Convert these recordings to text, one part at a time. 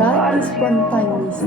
Я і спонтанність.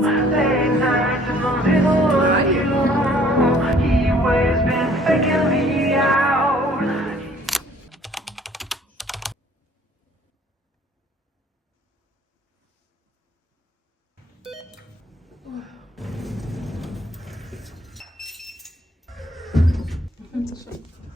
Це що?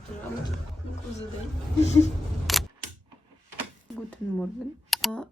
Пижама? Яку за день? Гутен Морген. А...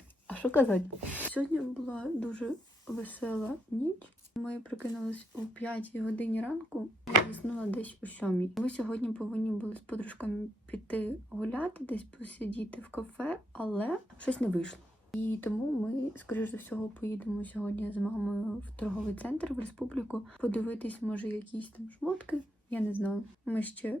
а що казати? Сьогодні була дуже весела ніч. Ми прокинулись о 5 годині ранку, я заснула десь о 7. Ми сьогодні повинні були з подружками піти гуляти, десь посидіти в кафе, але щось не вийшло. І тому ми, скоріш за всього, поїдемо сьогодні з мамою в торговий центр в республіку подивитись, може, якісь там шмотки. Я не знаю. Ми ще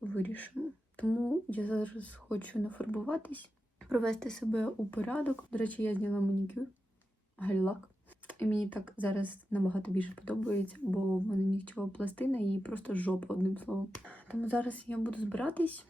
вирішимо. Тому я зараз хочу нафарбуватись, привести себе у порядок. До речі, я зняла манікюр, гель-лак. І мені так зараз набагато більше подобається, бо в мене нігтєва пластина і просто жопа, одним словом. Тому зараз я буду збиратись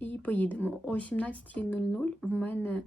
і поїдемо. О 17.00 в мене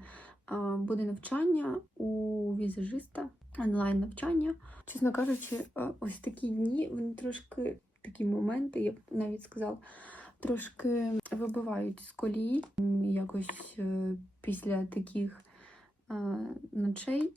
а, буде навчання у візажиста, онлайн навчання. Чесно кажучи, ось такі дні, вони трошки такі моменти, я б навіть сказала, трошки вибивають з колії. Якось е, після таких е, ночей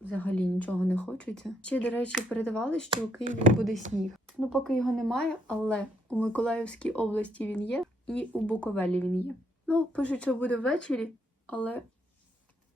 взагалі нічого не хочеться. Ще, до речі, передавали, що у Києві буде сніг. Ну, поки його немає, але у Миколаївській області він є, і у Буковелі він є. Ну, пишуть, що буде ввечері, але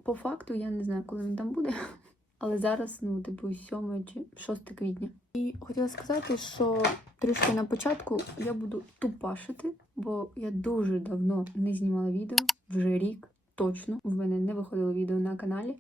по факту я не знаю, коли він там буде. Але зараз, ну, типу, 7 чи 6 квітня. І хотіла сказати, що трішки на початку я буду тупашити, бо я дуже давно не знімала відео, вже рік точно. В мене не виходило відео на каналі.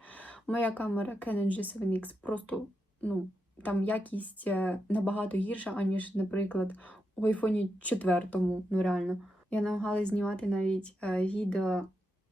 Моя камера Canon G7X просто, ну, там якість е, набагато гірша, аніж, наприклад, у айфоні 4. Ну реально. Я намагалась знімати навіть е, відео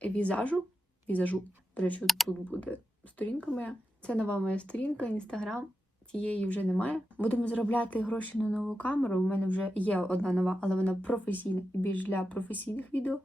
візажу. Візажу. До речі, тут буде сторінка моя. Це нова моя сторінка, інстаграм. Тієї вже немає. Будемо заробляти гроші на нову камеру. У мене вже є одна нова, але вона професійна і більш для професійних відео,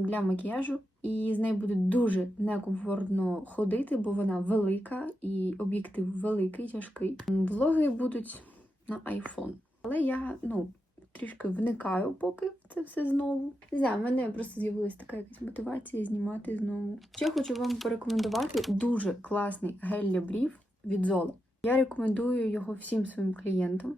для макіяжу. І з нею буде дуже некомфортно ходити, бо вона велика і об'єктив великий, тяжкий. Влоги будуть на iPhone. Але я, ну, трішки вникаю поки в це все знову. Не знаю, в мене просто з'явилася така якась мотивація знімати знову. Ще хочу вам порекомендувати дуже класний гель для брів від Zola. Я рекомендую його всім своїм клієнтам.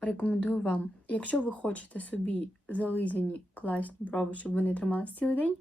Рекомендую вам. Якщо ви хочете собі зализані класні брови, щоб вони трималися цілий день,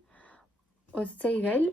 ось цей гель,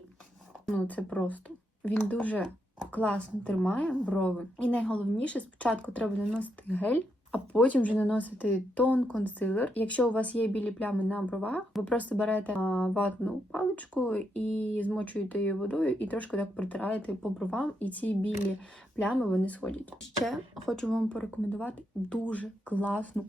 ну це просто. Він дуже класно тримає брови. І найголовніше, спочатку треба наносити гель, а потім вже наносити тон, консилер. Якщо у вас є білі плями на бровах, ви просто берете ватну паличку і змочуєте її водою, і трошки так протираєте по бровам, і ці білі плями вони сходять. Ще хочу вам порекомендувати дуже класну,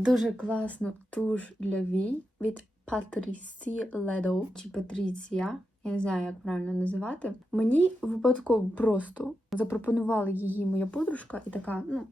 дуже класну туш для вій від Patricia Ledo чи Патріція. Я не знаю, як правильно називати. Мені випадково просто запропонувала її моя подружка, і така, ну,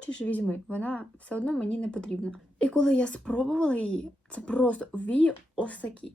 хочеш, візьми, вона все одно мені не потрібна. І коли я спробувала її, це просто вії ось такі.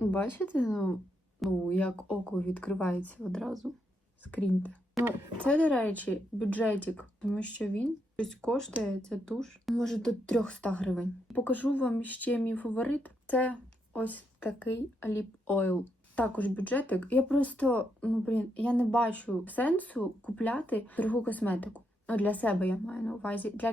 Бачите, ну, ну, як око відкривається одразу. Скріньте. Ну, це, до речі, бюджетик, тому що він щось коштує, ця туш, може до 300 гривень. Покажу вам ще мій фаворит. Це ось такий ліп ойл. Також бюджетик. Я просто, ну блін, я не бачу сенсу купляти дорогу косметику. Ну, для себе я маю на увазі. Для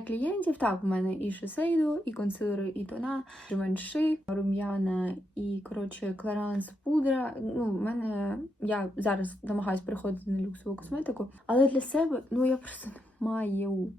клієнтів так, в мене і шисейду, і консилери, і тона, Живанши, рум'яна, і коротше Кларанс пудра. Ну, в мене я зараз намагаюся переходити на люксову косметику, але для себе ну я просто не маю.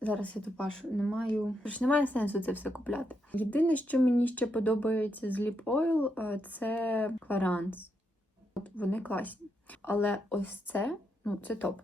Зараз я тупашу, не маю. Тож немає сенсу це все купляти. Єдине, що мені ще подобається з Lip Oil, е, це Clarins. От вони класні. Але ось це, ну, це топ.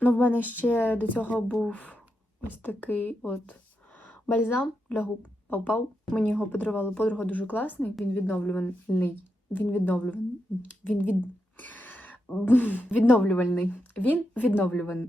Ну, в мене ще до цього був ось такий от бальзам для губ. Пау-пау. Мені його подарувала подруга дуже класний. Він відновлюваний. Він відновлюваний. Він від... відновлювальний. Він відновлюваний.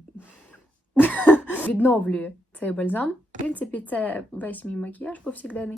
Відновлює. цей бальзам. В принципі, це весь мій макіяж повсякденний.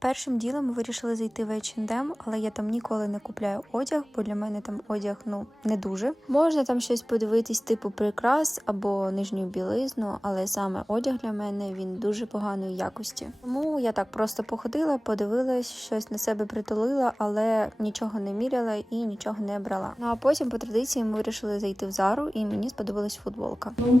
Першим ділом ми вирішили зайти в H&M, але я там ніколи не купляю одяг, бо для мене там одяг ну не дуже. Можна там щось подивитись, типу прикрас або нижню білизну, але саме одяг для мене він дуже поганої якості. Тому я так просто походила, подивилась, щось на себе притулила, але нічого не міряла і нічого не брала. Ну а потім по традиції ми вирішили зайти в зару, і мені сподобалась футболка. Ну,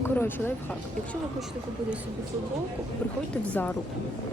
коротше, лайфхак. Якщо ви хочете купити собі футболку, приходьте в зару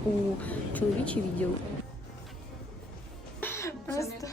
у чоловічий відділ. Просто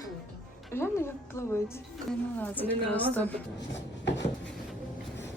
глянь, як пливець. Не налазить просто.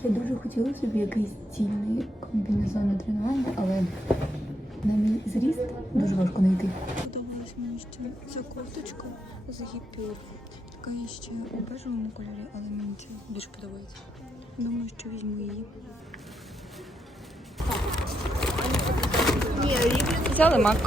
Я дуже хотіла собі якийсь цільний комбінезон на тренування, але на мій зріст дуже важко знайти. Подобалась мені ще ця кофточка з гіпюр, яка є ще у бежевому кольорі, але мені ця більш подобається. Думаю, що візьму її. Взяли мак.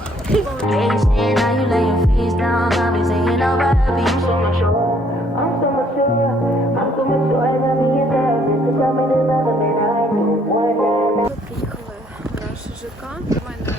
ЖК. У мене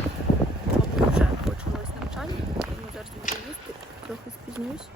вже почалось навчання, тому зараз буду їсти, трохи спізнюсь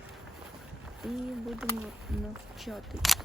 і будемо навчатись.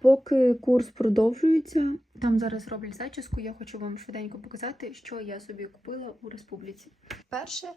Поки курс продовжується, там зараз роблять зачіску. Я хочу вам швиденько показати, що я собі купила у республіці. Перше,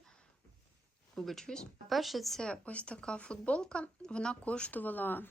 вибачусь. Перше, це ось така футболка. Вона коштувала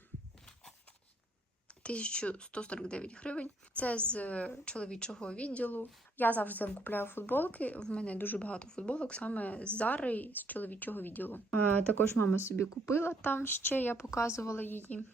1149 гривень. Це з чоловічого відділу. Я завжди купляю футболки. В мене дуже багато футболок, саме з Зари з чоловічого відділу. Також мама собі купила там ще, я показувала її.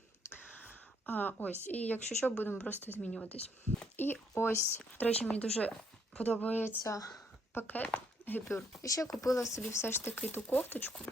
Ось, і якщо що, будемо просто змінюватись. І ось, до речі, мені дуже подобається пакет гіпюр. І ще купила собі все ж таки ту кофточку.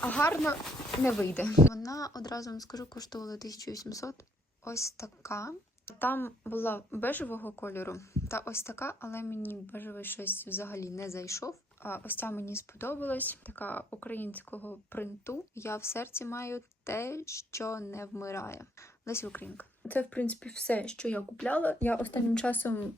А гарно не вийде. Вона одразу вам скажу, коштувала 1800. Ось така. Там була бежевого кольору, та ось така, але мені бежевий щось взагалі не зайшов. А ось ця мені сподобалась, така українського принту. Я в серці маю те, що не вмирає. Леся Українка. Це, в принципі, все, що я купляла. Я останнім часом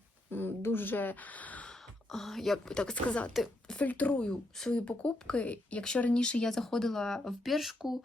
дуже, як би так сказати, фільтрую свої покупки. Якщо раніше я заходила в біршку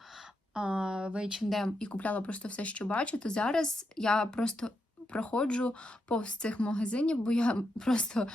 в H&M і купляла просто все, що бачу, то зараз я просто проходжу повз цих магазинів, бо я просто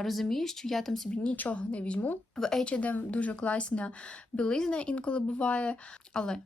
розумію, що я там собі нічого не візьму. В H&M дуже класна білизна інколи буває, але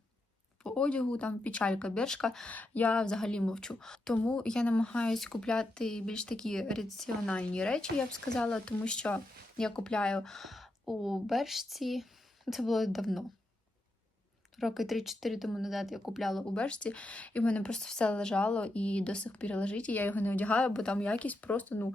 по одягу там печалька, біршка, я взагалі мовчу. Тому я намагаюсь купляти більш такі раціональні речі, я б сказала, тому що я купляю у Бершці, це було давно. Роки 3-4 тому назад я купляла у Бершці, і в мене просто все лежало і до сих пір лежить, і я його не одягаю, бо там якість просто, ну.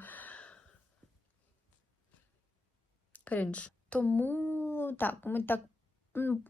Кринж. Тому так, ми так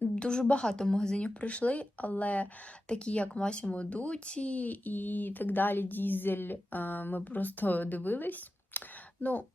дуже багато магазинів пройшли, але такі як Масімо Дуці і так далі, Дізель, ми просто дивились. Ну,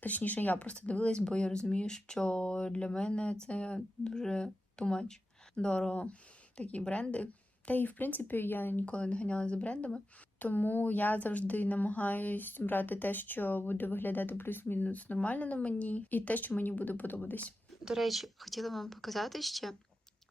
точніше, я просто дивилась, бо я розумію, що для мене це дуже much. дорого такі бренди. Та і, в принципі, я ніколи не ганяла за брендами. Тому я завжди намагаюсь брати те, що буде виглядати плюс-мінус нормально на мені, і те, що мені буде подобатись. До речі, хотіла вам показати ще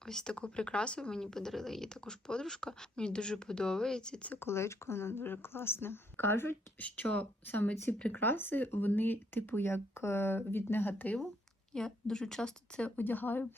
ось таку прикрасу. Мені подарила її також подружка. Мені дуже подобається це колечко, воно дуже класне. Кажуть, що саме ці прикраси, вони, типу, як е, від негативу. Я дуже часто це одягаю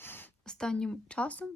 останнім часом.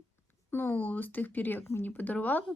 Ну, з тих пір, як мені подарували.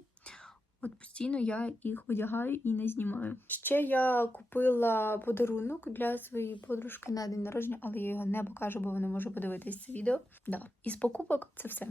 От постійно я їх одягаю і не знімаю. Ще я купила подарунок для своєї подружки на день народження, але я його не покажу, бо вона може подивитись це відео. Да. Із покупок це все.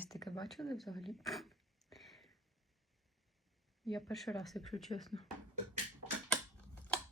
Колись таке бачили взагалі? Я перший раз, якщо чесно.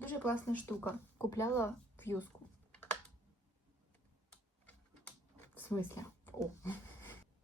Дуже класна штука. Купляла ф'юзку. В смислі? О.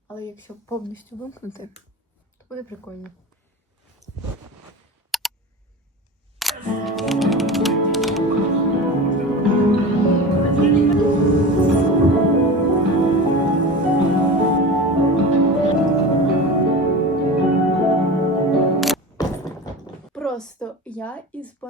Але якщо повністю вимкнути, то буде прикольно.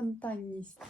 Спонтанність.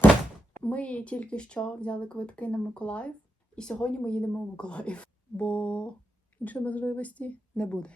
Ми тільки що взяли квитки на Миколаїв, і сьогодні ми їдемо в Миколаїв, бо іншої можливості не буде.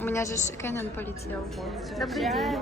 У меня же Кэнон полетел. Добрий день.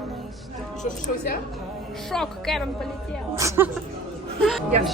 Шок, Кэнон полетел.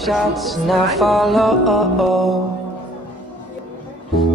shots and I follow.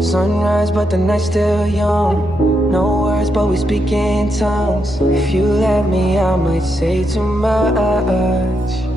Sunrise, but the night's still young. No words, but we speak in tongues. If you let me, I might say too much.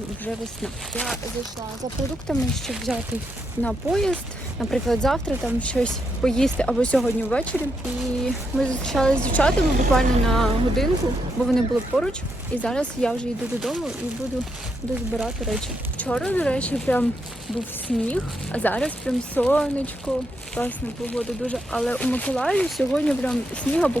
Весна. Я зайшла за продуктами, щоб взяти на поїзд. Наприклад, завтра там щось поїсти або сьогодні ввечері. І ми зустрічалися з дівчатами буквально на годинку, бо вони були поруч. І зараз я вже йду додому і буду, буду збирати речі. Вчора, до речі, прям був сніг, а зараз прям сонечко. Класна погода дуже. Але у Миколаєві сьогодні прям сніга по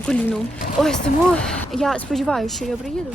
коліну. Ось тому я сподіваюся, що я приїду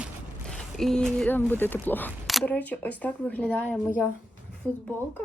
і там буде тепло. До речі, ось так виглядає моя футболка,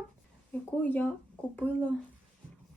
яку я купила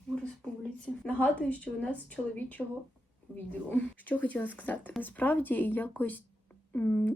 у республіці. Нагадую, що вона з чоловічого відео. Що хотіла сказати? Насправді якось.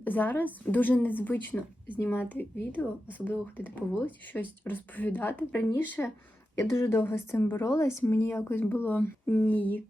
Зараз дуже незвично знімати відео, особливо ходити по вулиці, щось розповідати. Раніше я дуже довго з цим боролась, мені якось було ні,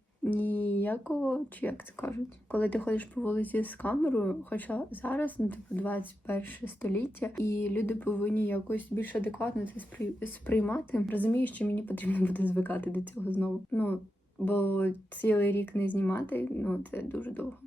ніякого, чи як це кажуть, коли ти ходиш по вулиці з камерою. Хоча зараз, ну типу, 21 століття, і люди повинні якось більш адекватно це сприй- сприймати. Розумію, що мені потрібно буде звикати до цього знову. Ну бо цілий рік не знімати, ну це дуже довго.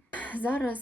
Зараз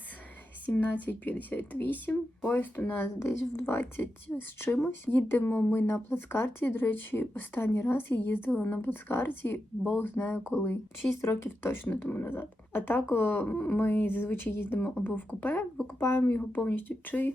17.58. Поїзд у нас десь в 20 з чимось. Їдемо ми на плацкарті. До речі, останній раз я їздила на плацкарті, Бог знає коли. 6 років точно тому назад. А так ми зазвичай їздимо або в купе, викупаємо його повністю, чи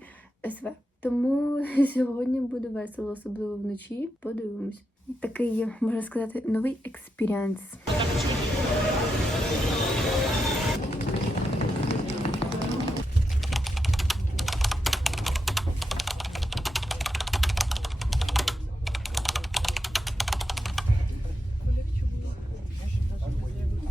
СВ. Тому сьогодні буде весело, особливо вночі. Подивимось. Такий, можна сказати, новий експіріанс.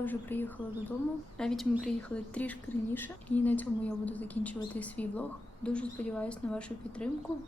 Я вже приїхала додому. Навіть ми приїхали трішки раніше, і на цьому я буду закінчувати свій влог. Дуже сподіваюся на вашу підтримку.